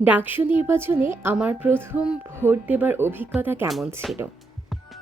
ডাকসু নির্বাচনে আমার প্রথম ভোট দেবার অভিজ্ঞতা কেমন ছিল?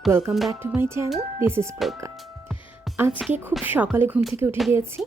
Welcome back to my channel this is প্রকা আজকে খুব সকালে ঘুম থেকে উঠে গিয়েছি,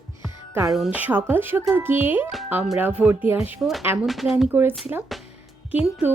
কারণ সকাল সকাল গিয়ে আমরা ভোট দিয়ে আসব এমন প্ল্যানই করেছিলাম। কিন্তু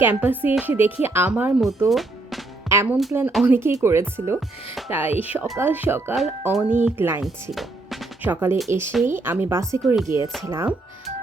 ক্যাম্পাসে এসে দেখি আমার মতো এমন প্ল্যান অনেকেই করেছিল, তাই সকাল সকাল অনেক লাইন ছিল। সকালে এসেই আমি বাসে করে গিয়েছিলাম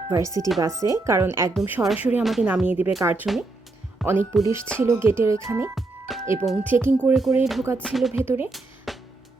ভার্সিটি বাসে, কারণ একদম সরাসরি আমাকে নামিয়ে দিবে কার্জনে অনেক পুলিশ ছিল গেটের এখানে, এবং চেকিং করে করে ঢোকাচ্ছিল ভেতরে।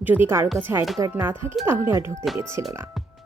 যদি কারও কাছে আইডি কার্ড না থাকে, তাহলে আর ঢুকতে দিচ্ছিল না।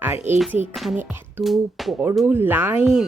আর এই যে এখানে এত বড় লাইন,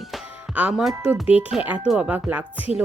আমার তো দেখে এত অবাক লাগছিল।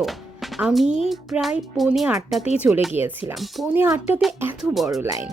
আমি প্রায় পৌনে আটটাতেই চলে গিয়েছিলাম। পৌনে আটটাতে এত বড় লাইন।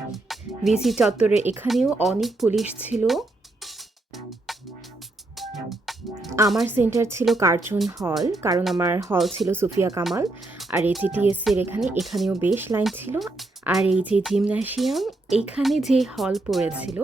ভিসি চত্বরের এখানেও অনেক পুলিশ ছিল। আমার সেন্টার ছিল কার্জন হল কারণ আমার হল ছিল সুফিয়া কামাল। আর এই জিটিএস এর এখানে, এখানেও বেশ লাইন ছিল। আর এই যে জিমনাসিয়াম এখানে যে হল পড়েছিল,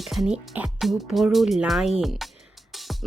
এখানে এত বড় লাইন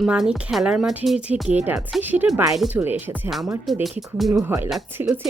মানে খেলার মাঠের যে গেট আছে, সেটা বাইরে চলে এসেছে। আমার তো দেখে খুবই ভয় লাগছিল যে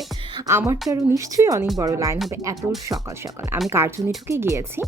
আমারটারও নিশ্চয়ই অনেক বড় লাইন হবে। এত সকাল সকাল। আমি কার্টুনে ঢুকে গিয়েছি।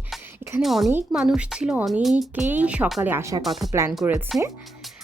এখানে অনেক মানুষ ছিল, অনেকেই সকালে আসার কথা প্ল্যান করেছে।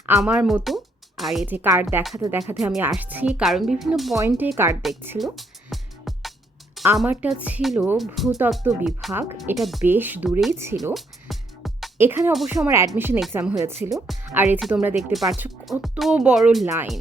আমার মতো, আর এই যে কার্ড দেখাতে দেখাতে আমি আসছি, কারণ বিভিন্ন পয়েন্টে কার্ড দেখছিল। আমারটা ছিল ভূতত্ত্ব বিভাগ, এটা বেশ দূরেই ছিল। এখানে অবশ্য আমার অ্যাডমিশন এক্সাম হয়েছিল, আর এতে তোমরা দেখতে পাচ্ছ কত বড় লাইন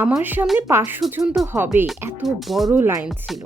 আমার সামনে পাঁচশো জন তো হবেই এত বড় লাইন ছিল।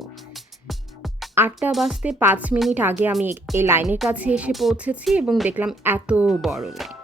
আটটা বাজতে পাঁচ মিনিট আগে আমি এই লাইনের কাছে এসে পৌঁছেছি এবং দেখলাম এত বড় লাইন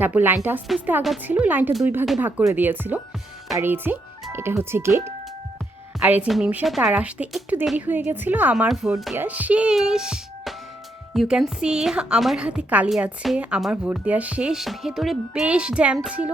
তারপর লাইনটা আস্তে আস্তে আগাচ্ছিল, লাইনটা দুই ভাগে ভাগ করে দিয়েছিল। আর এই যে, এটা হচ্ছে গেট আর এই যে মিমসা, তার আসতে একটু দেরি হয়ে গেছিল, আমার ভোট দেওয়া শেষ। ইউ ক্যান সি আমার হাতে কালি আছে, আমার ভোট দেওয়া শেষ, ভেতরে বেশ জ্যাম ছিল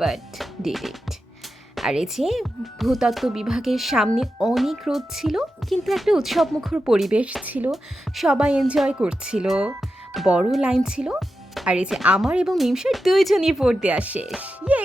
বাট ডিড ইট আর এই যে, ভূতত্ত্ব বিভাগের সামনে অনেক রোদ ছিল, কিন্তু একটা উৎসবমুখর পরিবেশ ছিল, সবাই এনজয় করছিল। বড় লাইন ছিল আর এই যে আমার এবং মিমসার দুইজনই ভোট দেওয়া শেষ। ইয়ে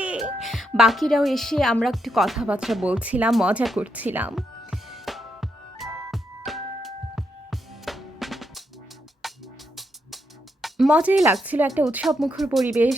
বাকিরাও এসে আমরা একটু কথাবার্তা বলছিলাম, মজা করছিলাম। মজাই লাগছিল একটা উৎসব মুখর পরিবেশ,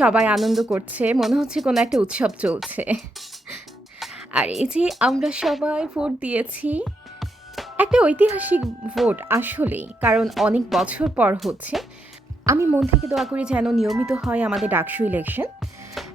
সবাই আনন্দ করছে, মনে হচ্ছে কোনো একটা উৎসব চলছে। আর এই যে আমরা সবাই ভোট দিয়েছি, একটা ঐতিহাসিক ভোট আসলেই, কারণ অনেক বছর পর হচ্ছে আমি মন থেকে দোয়া করি যেন নিয়মিত হয় আমাদের ডাকসু ইলেকশন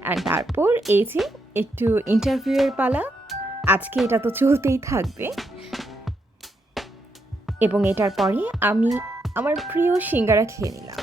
অ্যান্ড তারপর এই যে একটু ইন্টারভিউয়ের পালা। আজকে এটা তো চলতেই থাকবে। এবং এটার পরে আমি আমার প্রিয় সিঙ্গারা খেয়ে নিলাম।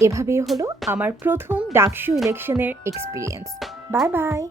এভাবেই হলো আমার প্রথম ডাকসু ইলেকশনের এক্সপিরিয়েন্স বাই বাই